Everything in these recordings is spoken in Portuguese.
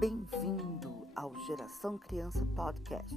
Bem-vindo ao Geração Criança Podcast,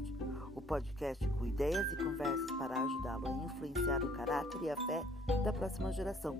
o podcast com ideias e conversas para ajudá-lo a influenciar o caráter e a fé da próxima geração.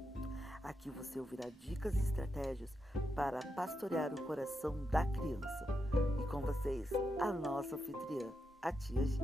Aqui você ouvirá dicas e estratégias para pastorear o coração da criança. E com vocês, a nossa anfitriã, a Tia G.